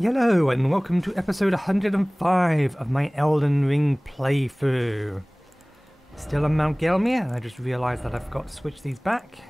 Hello and welcome to episode 105 of my Elden Ring playthrough. Still on Mount Gelmir, I just realised that I've got to switch these back.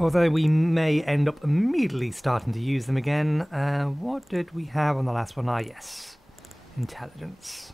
Although we may end up immediately starting to use them again. Uh, what did we have on the last one? Ah, yes. Intelligence.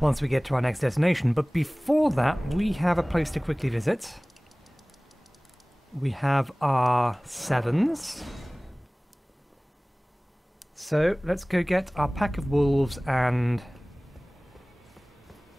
Once we get to our next destination. But before that, we have a place to quickly visit. We have our sevens. So let's go get our pack of wolves and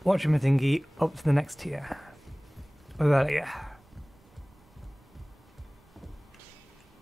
watch my thingy up to the next tier. Aurelia.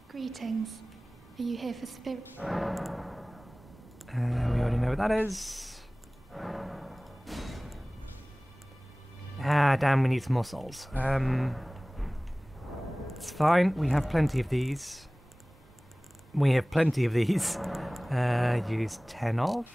Greetings. Are you here for spirit? Uh, we already know what that is. Ah, damn, we need some more souls. Um, it's fine, we have plenty of these. We have plenty of these. Uh, use 10 of.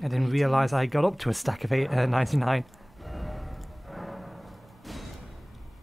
I didn't realise I got up to a stack of eight, uh, 99.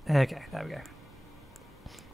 Okay, there we go.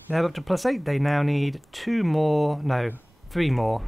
They're up to plus 8. They now need two more, no, three more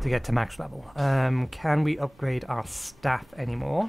to get to max level. Um, can we upgrade our staff anymore?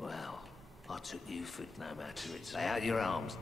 Well, I took you for no matter it's lay out your arms.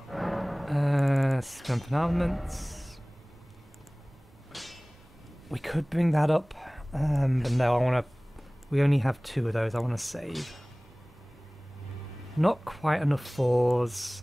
Uh, strength and armaments. We could bring that up, um, but no, I want to. We only have two of those. I want to save. Not quite enough fours.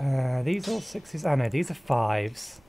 Uh, these all sixes. Oh no, these are fives.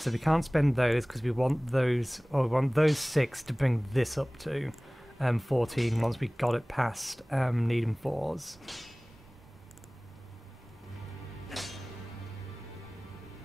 So we can't spend those because we want those, or we want those six to bring this up to um, 14 once we got it past um, needing fours.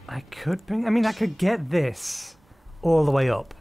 I could bring, I mean, I could get this all the way up.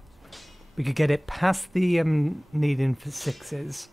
We could get it past the um, needing for sixes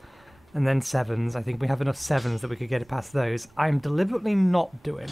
and then sevens. I think we have enough sevens that we could get it past those. I'm deliberately not doing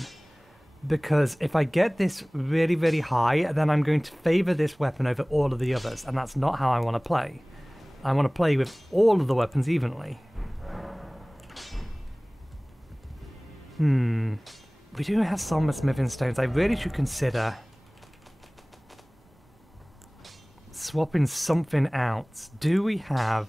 because if I get this really, really high, then I'm going to favour this weapon over all of the others, and that's not how I want to play. I want to play with all of the weapons evenly. Hmm. We do have some smithing stones. I really should consider swapping something out. Do we have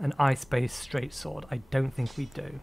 an ice-based straight sword? I don't think we do.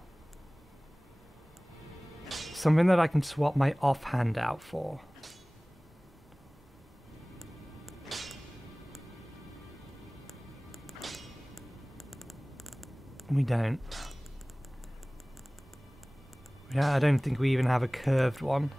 Something that I can swap my offhand out for. We don't. Yeah, I don't think we even have a curved one.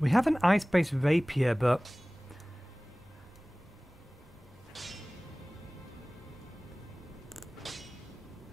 We have an ice-based rapier, but...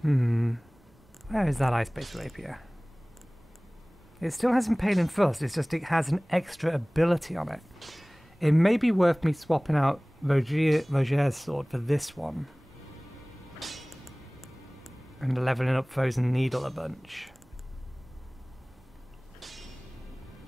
Hmm. Where is that ice-based rapier? It still has Impaling Thrust, it's just it has an extra ability on it. It may be worth me swapping out Roger, Roger's sword for this one. And leveling up Frozen Needle a bunch.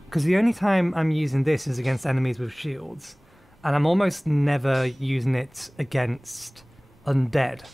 Because the only time I'm using this is against enemies with shields. And I'm almost never using it against undead.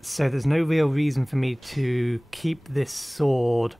So there's no real reason for me to keep this sword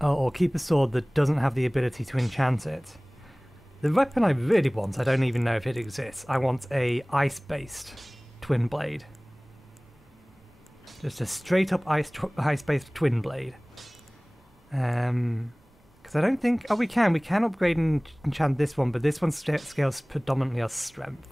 or, or keep a sword that doesn't have the ability to enchant it. The weapon I really want, I don't even know if it exists. I want a ice-based twin blade. Just a straight up ice tw ice-based twin blade. Um, because I don't think... Oh, we can. We can upgrade and enchant this one, but this one scales predominantly as strength.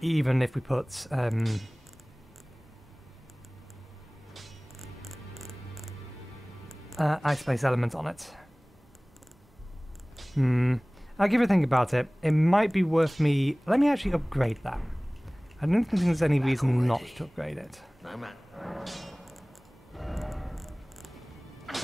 Even if we put... Um, uh, ice-based element on it. Hmm. I'll give you a think about it. It might be worth me... Let me actually upgrade that. I don't think there's any reason not to upgrade it. No man.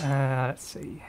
Uh, let's see.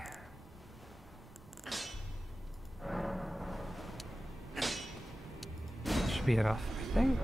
Should be enough, I think.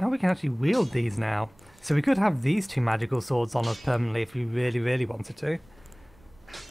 Oh, we can actually wield these now. So we could have these two magical swords on us permanently if we really, really wanted to.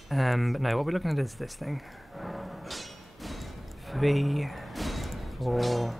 Um, but no, what we're looking at is this thing. Three, four.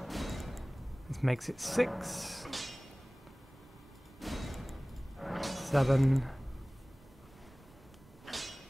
This makes it six. Seven.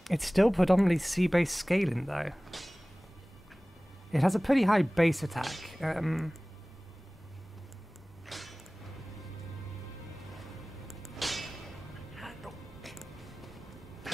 It's still predominantly sea-based scaling though. It has a pretty high base attack. Um,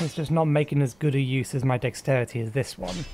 it's just not making as good a use as my dexterity as this one.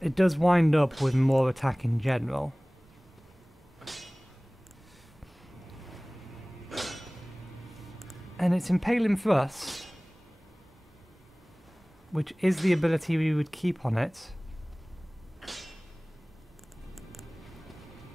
It does wind up with more attack in general. And it's Impaling Thrust, which is the ability we would keep on it.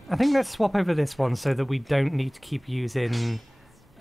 I think let's swap over this one so that we don't need to keep using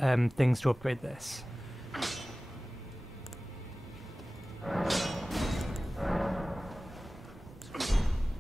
um, things to upgrade this.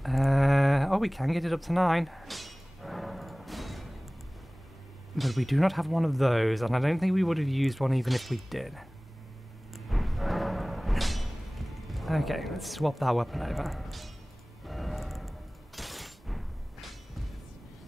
Uh, oh, we can get it up to nine. But we do not have one of those, and I don't think we would have used one even if we did. Okay, let's swap that weapon over.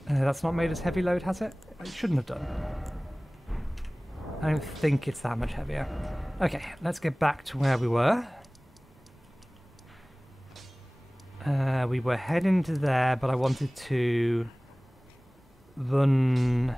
Uh, that's not made as heavy load, has it? It shouldn't have done. I don't think it's that much heavier. Okay, let's get back to where we were. Uh, we were heading to there, but I wanted to run...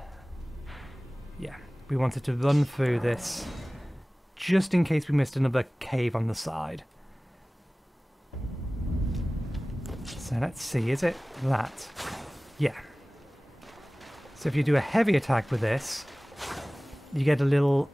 Yeah, we wanted to run through this just in case we missed another cave on the side. So let's see, is it that? Yeah. So if you do a heavy attack with this, you get a little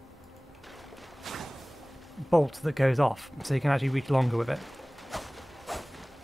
bolt that goes off, so you can actually reach longer with it.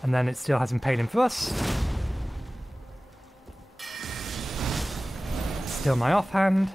And then it still has impaling thrust. Still my offhand.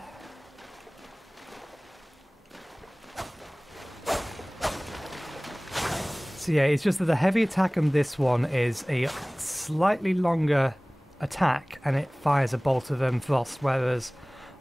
So yeah, it's just that the heavy attack on this one is a slightly longer attack and it fires a bolt of um, frost, whereas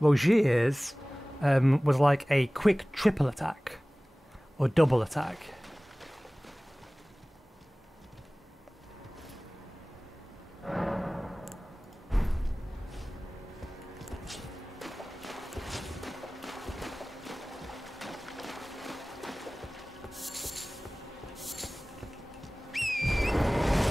Rogier's um, was like a quick triple attack or double attack.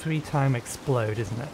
Three time explode, isn't it?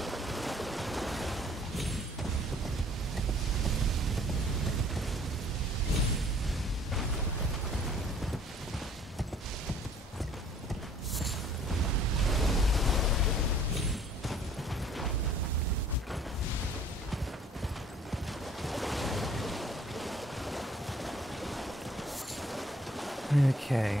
Okay.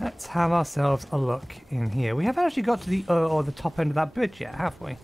Let's have ourselves a look in here. We haven't actually got to the uh, or the top end of that bridge yet, have we?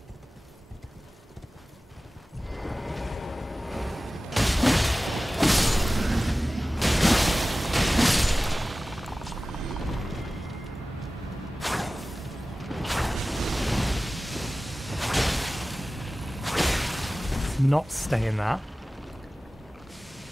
Not stay in that.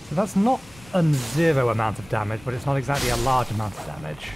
So that's not zero amount of damage, but it's not exactly a large amount of damage.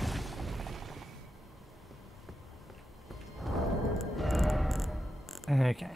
Okay.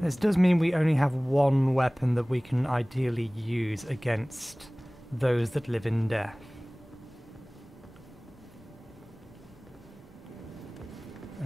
This does mean we only have one weapon that we can ideally use against those that live in death.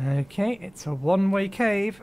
Okay, it's a one-way cave.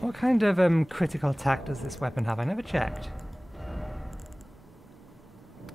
What kind of um, critical attack does this weapon have? I never checked.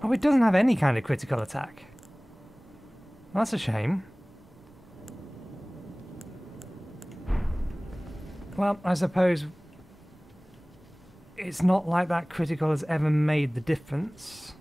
Oh, it doesn't have any kind of critical attack. That's a shame. Well, I suppose it's not like that critical has ever made the difference.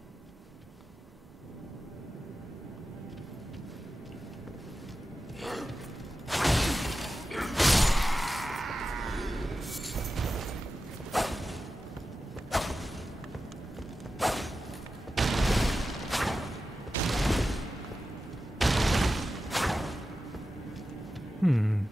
Hmm.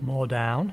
More down.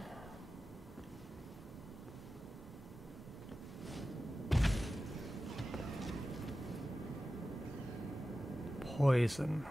Poison.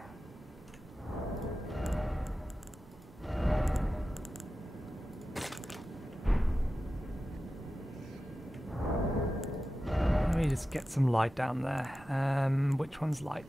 Let me just get some light down there. Um, which one's light?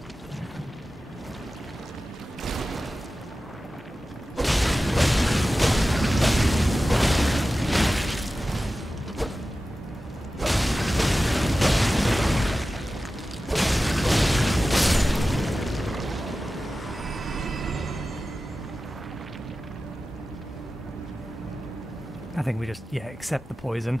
Think we just, yeah, accept the poison.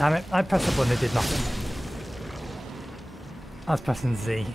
Damn it, I pressed the button, it did nothing. I was pressing Z.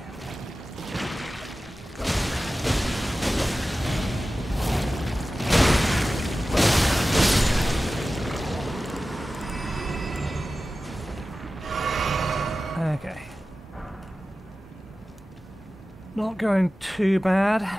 Okay. Not going too bad.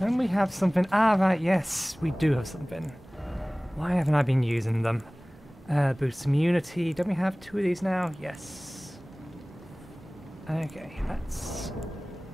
Don't we have something? Ah, right, yes, we do have something. Why haven't I been using them? Uh, boost immunity. Don't we have two of these now? Yes. Okay, let's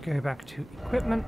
go back to equipment.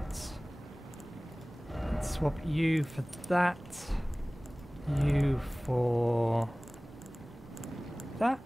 Let's swap you for that. You for that.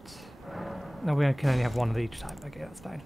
No, we can only have one of each type. Okay, that's fine.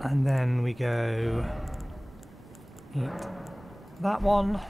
And then we go eat that one.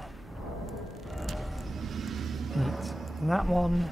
Eat that one.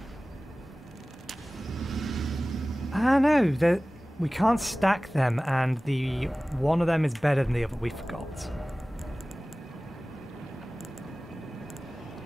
Ah no, we can't stack them and the one of them is better than the other, we forgot.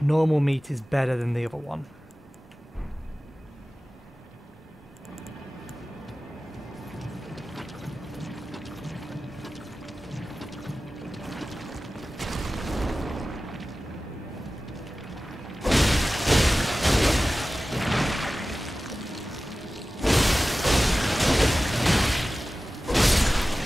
Normal meat is better than the other one.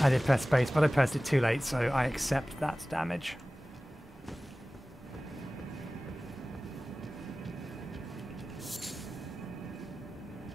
I did press space, but I pressed it too late, so I accept that damage.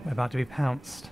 We're about to be pounced.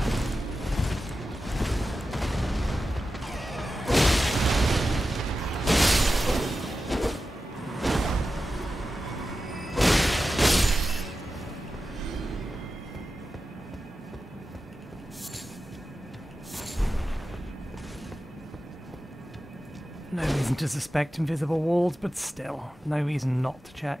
To suspect invisible walls, but still, no reason not to check.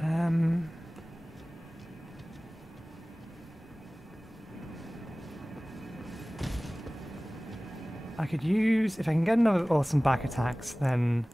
Um. I could use, if I can get another awesome back attacks, then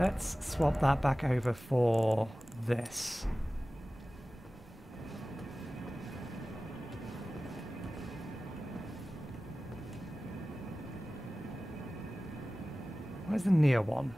let's swap that back over for this. Where's the near one?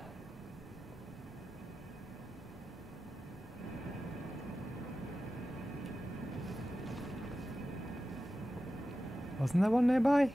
Wasn't there one nearby?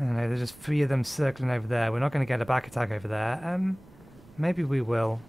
I don't know, there's just three of them circling over there. We're not going to get a back attack over there. Um, maybe we will.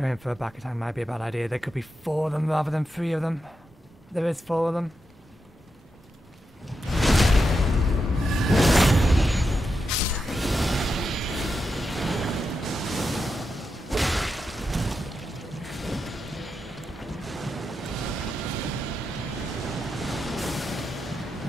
Going for a back attack might be a bad idea. There could be four of them rather than three of them. There is four of them.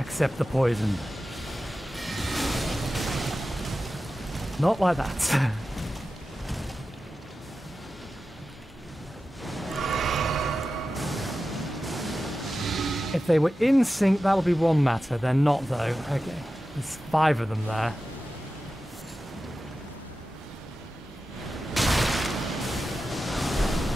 Accept the poison. Not like that. If they were in sync, that would be one matter. They're not, though. Okay. There's five of them there.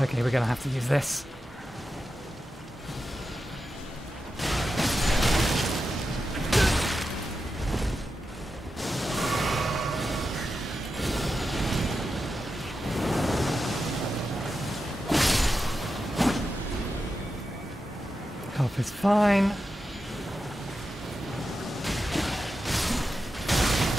Okay, we're gonna have to use this.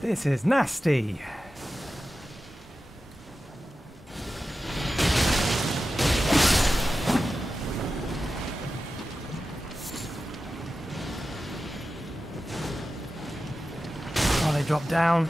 This is nasty. Oh, they drop down.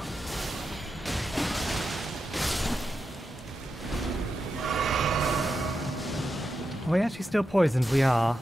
Are we actually still poisoned? We are.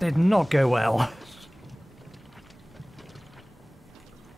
Did not go well.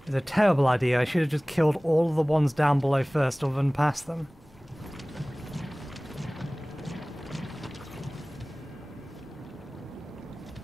It's a terrible idea. I should have just killed all of the ones down below first or run past them.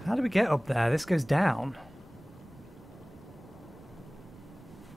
How do we get up there? This goes down.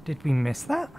Did we miss that?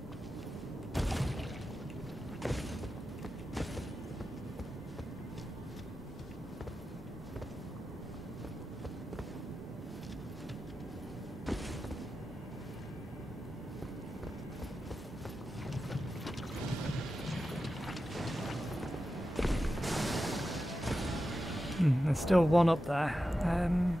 Hmm, there's still one up there. Um,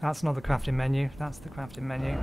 that's not the crafting menu. That's the crafting menu.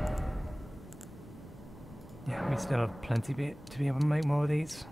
Yeah, we still have plenty be to be able to make more of these.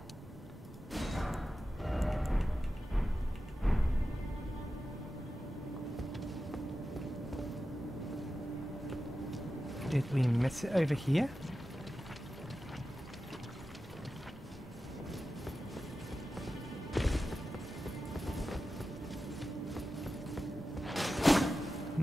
Did we miss it over here?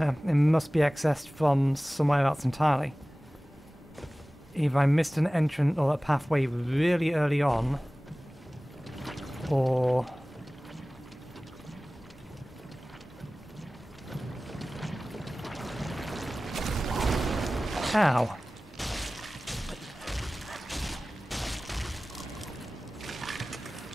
It must be accessed from somewhere else entirely. Either I missed an entrance or a pathway really early on, or... Ow.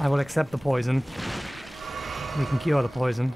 I will accept the poison. We can cure the poison.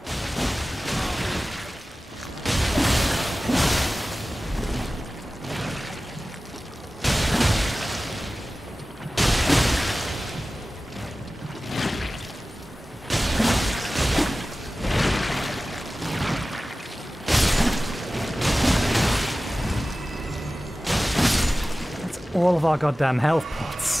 That's all of our goddamn health pots.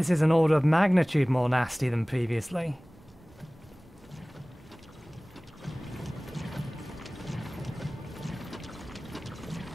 This is an order of magnitude more nasty than previously.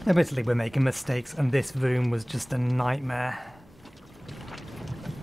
Admittedly, we're making mistakes, and this room was just a nightmare.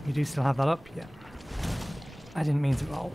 You do still have that up? Yeah. I didn't mean to roll.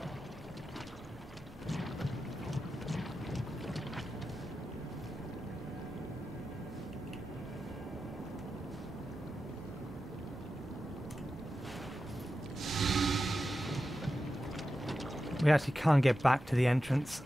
We actually can't get back to the entrance.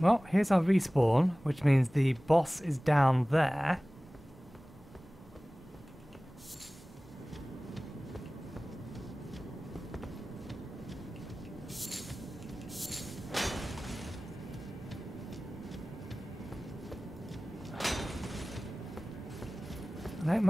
Well, here's our respawn, which means the boss is down there.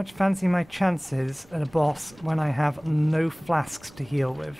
Much fancy my chances at a boss when I have no flasks to heal with.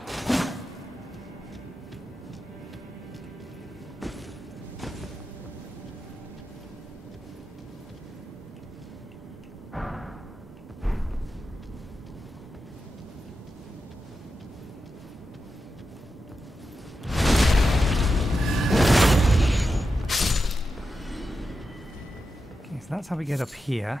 So that's how we get up here.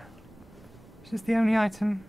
Is this the only item?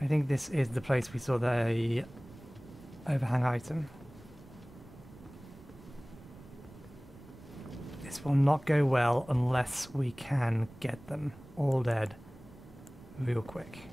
I think this is the place we saw the overhang item. This will not go well unless we can get them all dead real quick.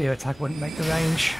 Spear attack wouldn't make the range.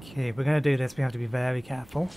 Okay, if we're going to do this, we have to be very careful.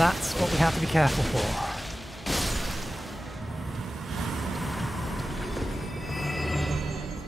That's what we have to be careful for.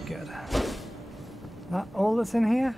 Good. That all that's in here?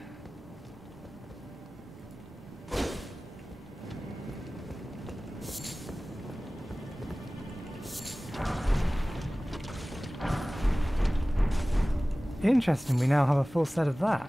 Interesting, we now have a full set of that.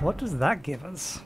What does that give us?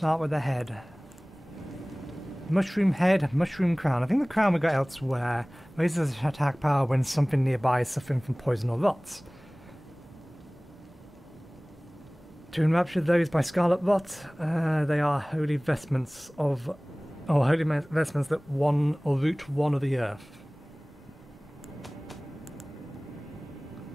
Start with the head. Mushroom head, mushroom crown. I think the crown we got elsewhere raises attack power when something nearby is suffering from poison or rot. To enrapture those by scarlet rot, uh, they are holy vestments of, or holy vestments that one or root one of the earth.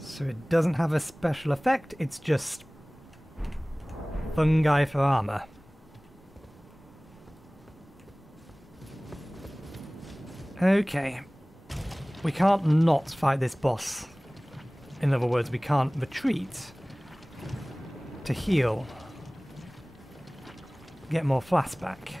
So it doesn't have a special effect, it's just fungi for armor. Okay. We can't not fight this boss. In other words, we can't retreat to heal. Get more flasks back.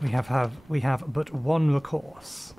We have, have we have but one recourse.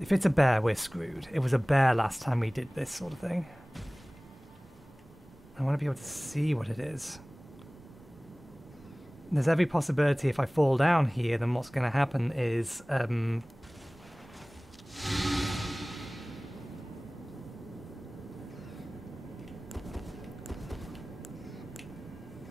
If it's a bear, we're screwed. It was a bear last time we did this sort of thing. I want to be able to see what it is. There's every possibility if I fall down here, then what's going to happen is... Um,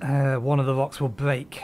uh, one of the rocks will break.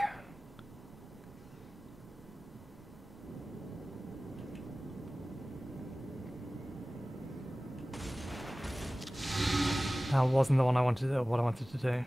That wasn't the one I wanted to what I wanted to do.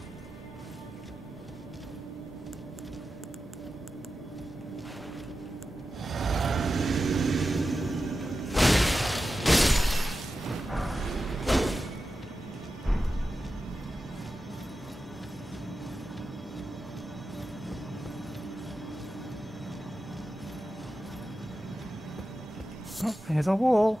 Oh, here's a wall.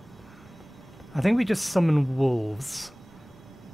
I think we just summon wolves.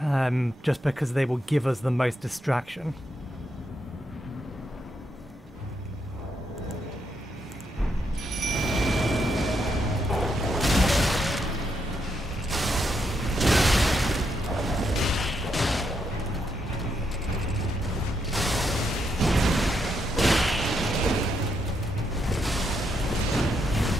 Um, just because they will give us the most distraction.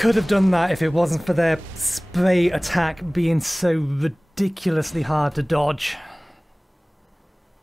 Could have done that if it wasn't for their spray attack being so ridiculously hard to dodge.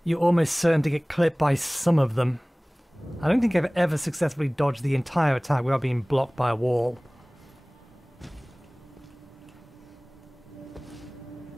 You're almost certain to get clipped by some of them. I don't think I've ever successfully dodged the entire attack without being blocked by a wall.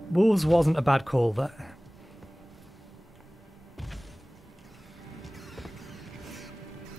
Wolves wasn't a bad call there.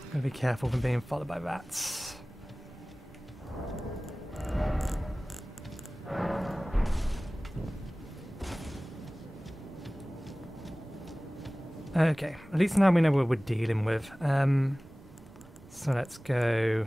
Gotta be careful from being followed by rats. Okay, at least now we know what we're dealing with. Um, so let's go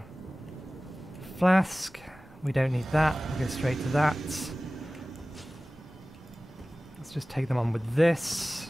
flask. We don't need that. We'll go straight to that. Let's just take them on with this.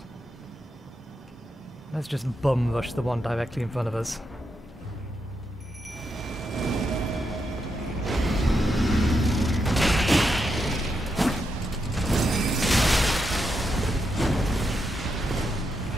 Let's just bum rush the one directly in front of us.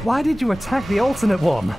Why did you attack the alternate one?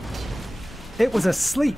It was asleep.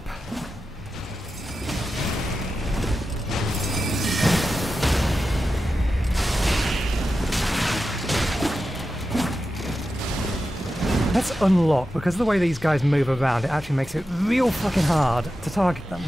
Let's unlock, because of the way these guys move around, it actually makes it real fucking hard to target them.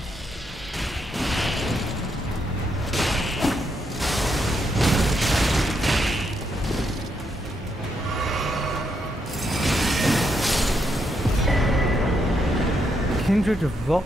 Kindred of Rot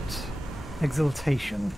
Exaltation.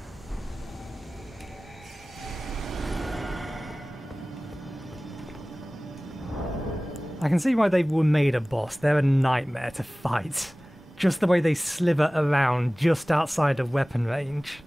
I can see why they were made a boss. They're a nightmare to fight. Just the way they sliver around just outside of weapon range.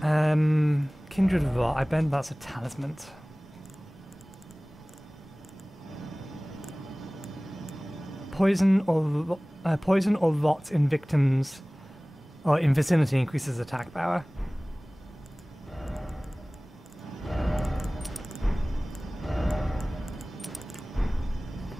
Um, Kindred of Rot. I bet that's a talisman. Poison or uh, poison or rot in victims or in vicinity increases attack power.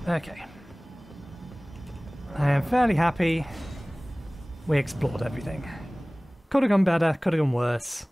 Okay. I am fairly happy we explored everything. Could have gone better, could have gone worse.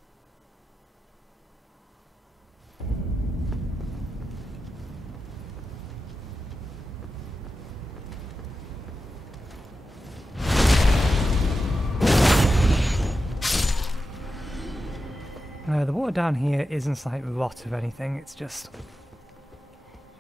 Down here isn't like rot or anything, it's just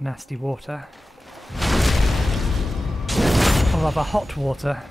nasty water. Or rather hot water.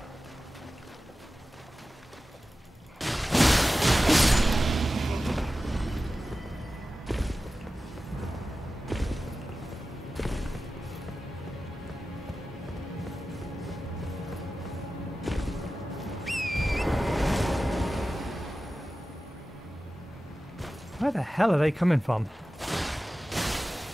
Hell are they coming from?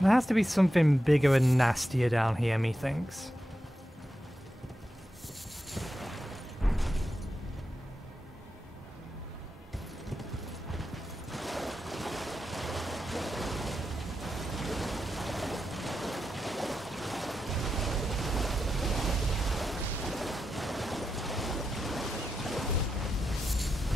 There has to be something bigger and nastier down here, methinks.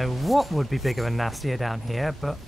Know what would be bigger and nastier down here, but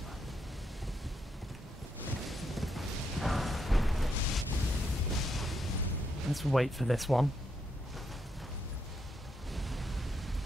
let's wait for this one.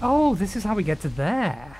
Oh, this is how we get to there.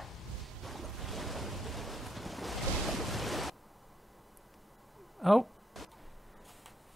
Oh.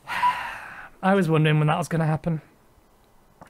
I was wondering when that was going to happen.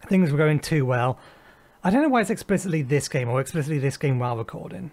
Things were going too well. I don't know why it's explicitly this game or explicitly this game while recording.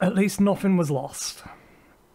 At least nothing was lost.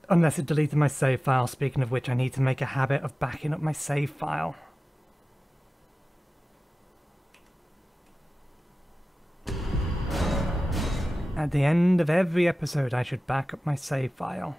Unless it deleted my save file, speaking of which I need to make a habit of backing up my save file. At the end of every episode I should back up my save file.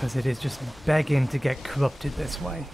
Because it is just begging to get corrupted this way.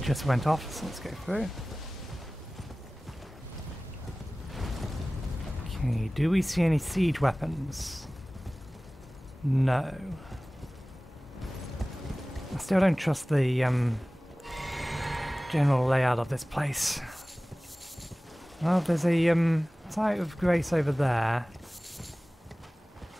Just went off, so let's go through. Okay, do we see any siege weapons? No. I still don't trust the um, general layout of this place. Well, there's a um, of grace over there.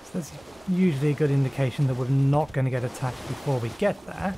So that's usually a good indication that we're not going to get attacked before we get there.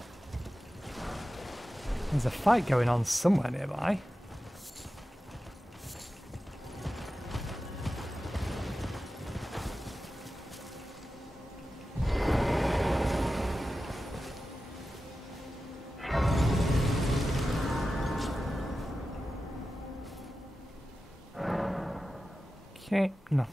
There's a fight going on somewhere nearby.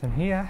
Nothing here.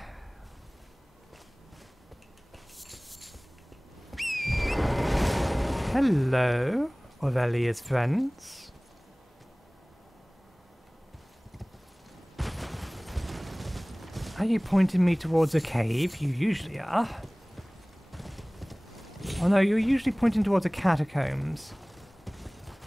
Hello, Aurelia's friends. Are you pointing me towards a cave? You usually are. Oh no, you're usually pointing towards a catacombs.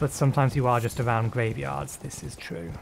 But sometimes you are just around graveyards, this is true.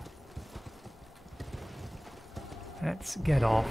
Let's get off.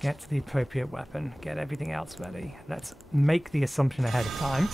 Get the appropriate weapon. Get everything else ready. Let's make the assumption ahead of time.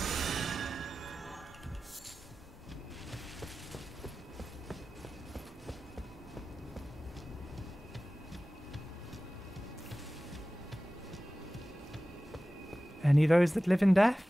Any of those that live in death?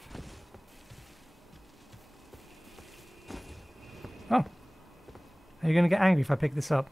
Oh. Are you going to get angry if I pick this up?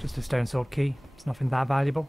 Just a stone sword key. It's nothing that valuable.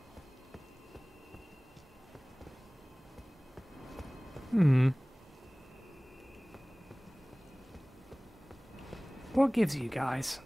Hmm. What gives you guys?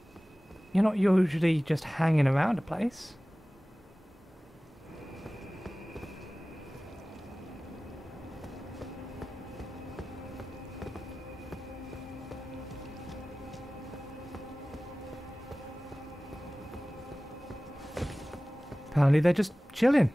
You're not usually just hanging around a place. Apparently they're just chilling.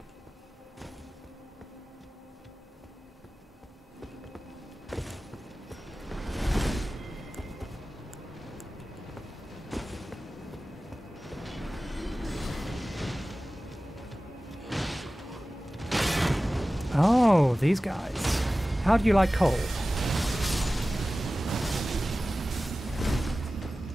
Oh, these guys. How do you like coal?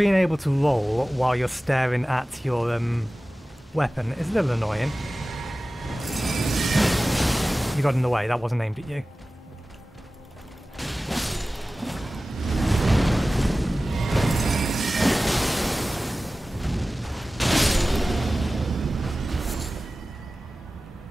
Being able to roll while you're staring at your um, weapon is a little annoying. You got in the way, that wasn't aimed at you.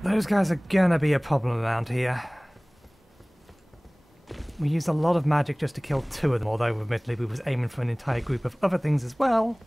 Those guys are gonna be a problem around here. We used a lot of magic just to kill two of them, although admittedly we was aiming for an entire group of other things as well.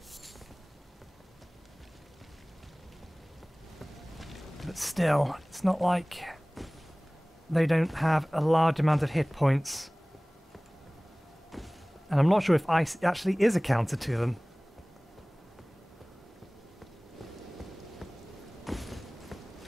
But still, it's not like they don't have a large amount of hit points. And I'm not sure if ice actually is a counter to them.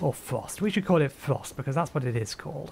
Or frost. We should call it frost because that's what it is called.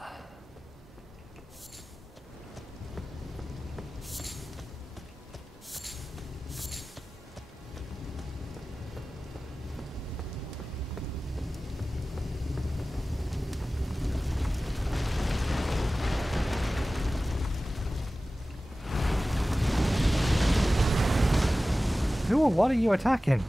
What are you attacking?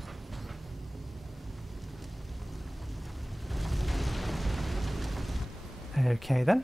Okay then.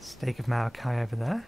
Stake of Marika over there.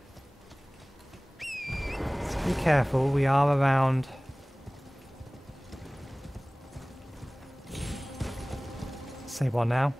Let's be careful, we are around... Say what now?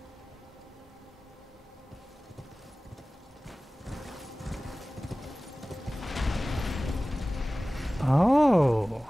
Oh,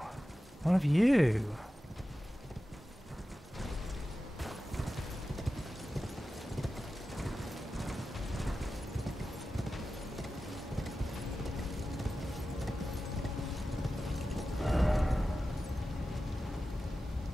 one of you.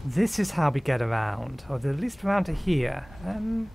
This is how we get around, or at least around to here. Um,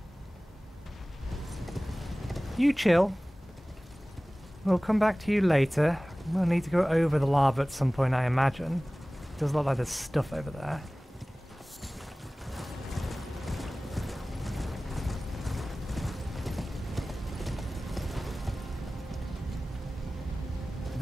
you chill. We'll come back to you later. We'll need to go over the lava at some point, I imagine. It does look like there's stuff over there.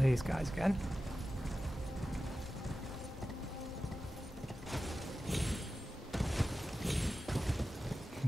These guys again.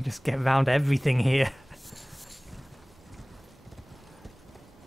Just get around everything here.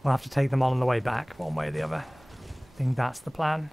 We'll have to take them on on the way back, one way or the other. I think that's the plan.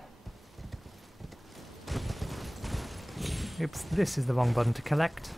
Oops, this is the wrong button to collect.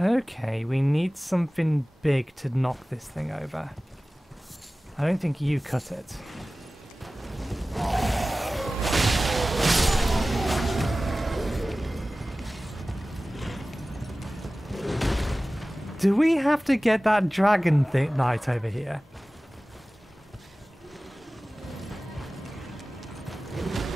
Okay, we need something big to knock this thing over. I don't think you cut it. Do we have to get that dragon knight over here?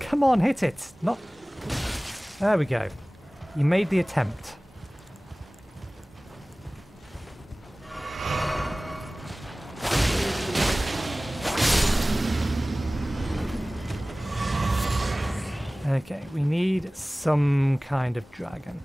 Come on, hit it. Not. There we go. You made the attempt. Okay, we need some kind of dragon.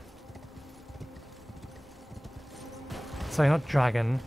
Sorry, not dragon.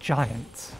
Giant.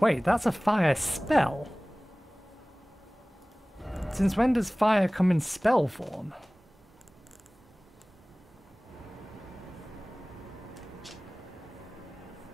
Wait, that's a fire spell? Since when does fire come in spell form?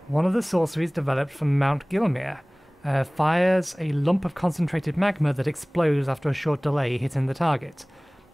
One of the sorceries developed from Mount Gelmir uh, fires a lump of concentrated magma that explodes after a short delay hitting the target.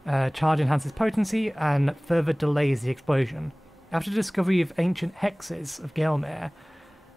Uh, charge enhances potency and further delays the explosion. After discovery of ancient hexes of Gelmir,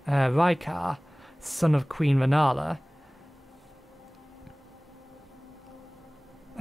uh, Rykar, son of Queen Rennala,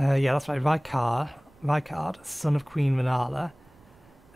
uh, yeah, that's right, Rykar, Rykard, son of Queen Rennala,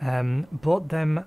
um, brought them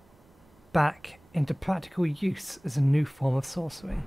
back into practical use as a new form of sorcery.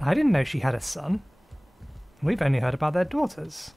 I didn't know she had a son. We've only heard about their daughters.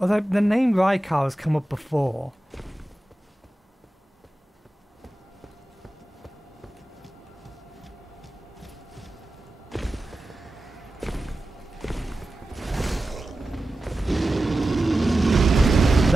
Although the name Rykar has come up before.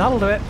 That'll do it.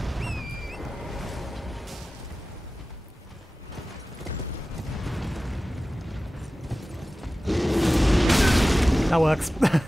That works. oh,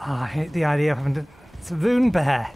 I hate the idea of having to... It's a rune bear.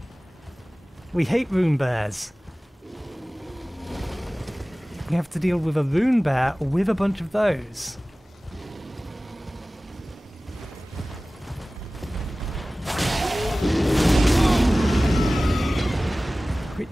We hate rune bears. We have to deal with a rune bear with a bunch of those.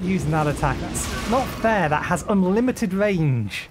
Using that attack. That's not fair. That has unlimited range.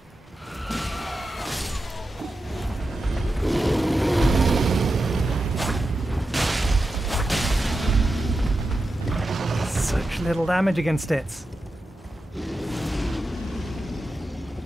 Such little damage against it.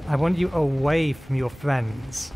I want you away from your friends.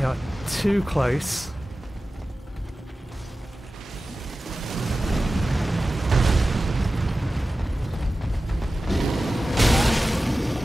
You're too close.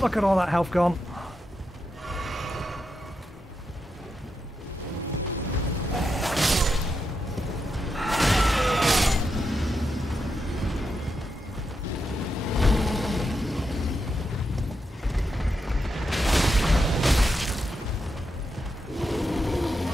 Look at all that health gone.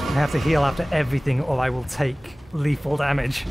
I have to heal after everything or I will take lethal damage.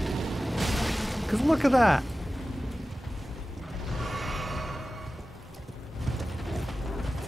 Because look at that.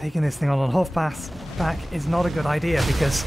Taking this thing on on half pass back is not a good idea because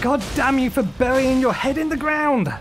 God damn you for burying your head in the ground!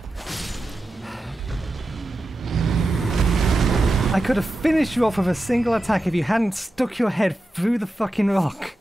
I could have finished you off with a single attack if you hadn't stuck your head through the fucking rock.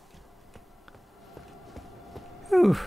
Ooh.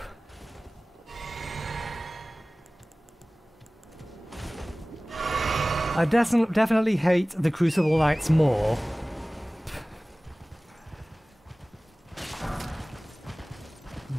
I definitely hate the Crucible Knights more.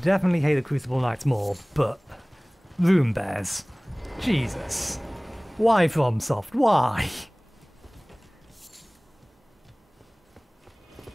Definitely hate the Crucible Knights more, but Rune Bears. Jesus. Why FromSoft? Why?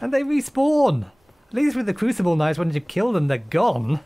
And they respawn. At least with the Crucible Knights, when you kill them, they're gone.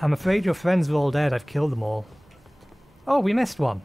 I'm afraid your friends are all dead. I've killed them all. Oh, we missed one.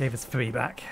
Gave us three back.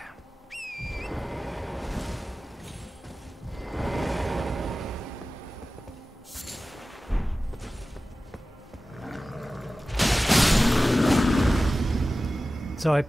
So I,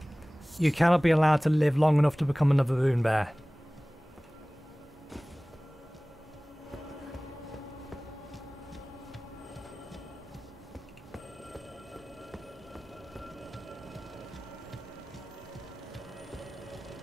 you cannot be allowed to live long enough to become another rune bear.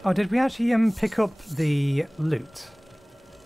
Oh, did we actually um pick up the loot?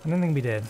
I don't think we did.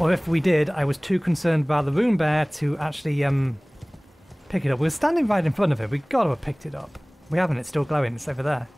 Or if we did, I was too concerned about the rune bear to actually um pick it up. We were standing right in front of it. We got to have picked it up. We haven't. It's still glowing. It's over there.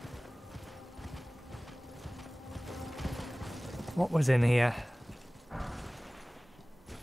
What was in here?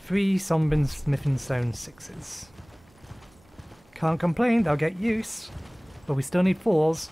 Three Somber Smithing Stone sixes. Can't complain, they'll get use. But we still need fours.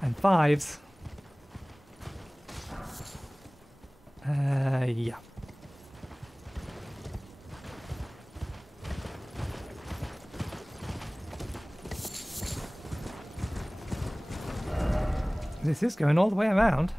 And fives. Uh, yeah. This is going all the way around.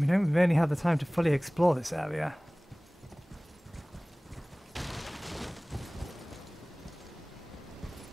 We don't really have the time to fully explore this area.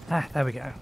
Ah, there we go.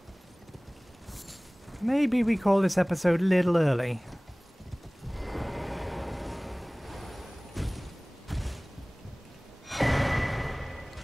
Maybe we call this episode a little early.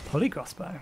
Pulley crossbow.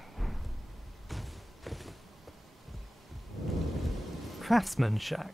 Craftsman shack.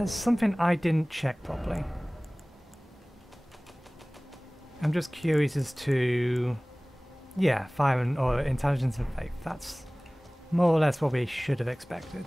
There's something I didn't check properly. I'm just curious as to... Yeah, fire and, or intelligence and faith. That's more or less what we should have expected.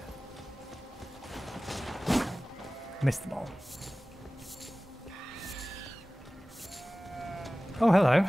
Missed them all. Oh, hello.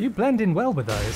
You blend in well with those.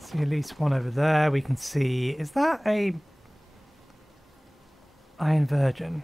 See at least one over there. We can see. Is that a Iron Virgin?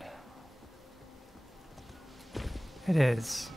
It is.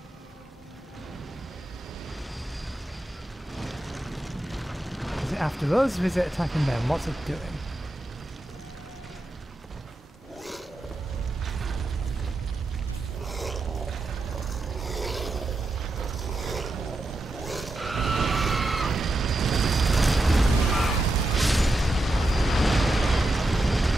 Is it after us or is it attacking them? What's it doing?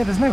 Yeah, there's no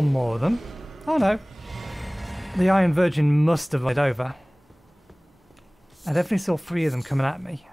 one more of them. Oh no. The Iron Virgin must have laid over. I definitely saw three of them coming at me.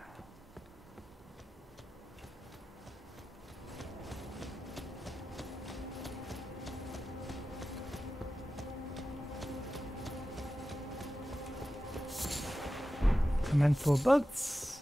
Commensal buds.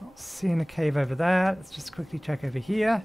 Not seeing a cave over there. Let's just quickly check over here.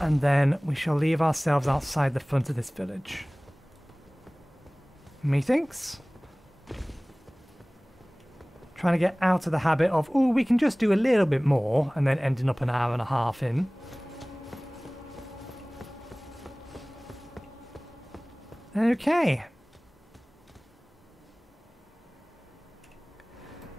And then we shall leave ourselves outside the front of this village. Methinks? Trying to get out of the habit of, oh, we can just do a little bit more, and then ending up an hour and a half in. Okay.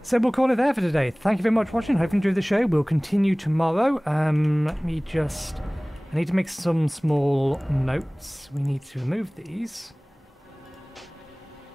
So we'll call it there for today. Thank you very much for watching. Hope you enjoyed the show. We'll continue tomorrow. Um, let me just... I need to make some small notes. We need to remove these.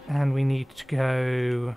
And we need to go...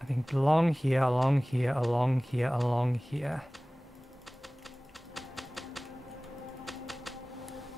I think along here, along here, along here, along here.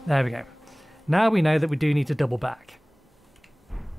There we go. Now we know that we do need to double back.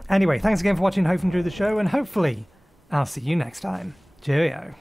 Anyway, thanks again for watching. Hope you enjoyed the show, and hopefully I'll see you next time. Cheerio.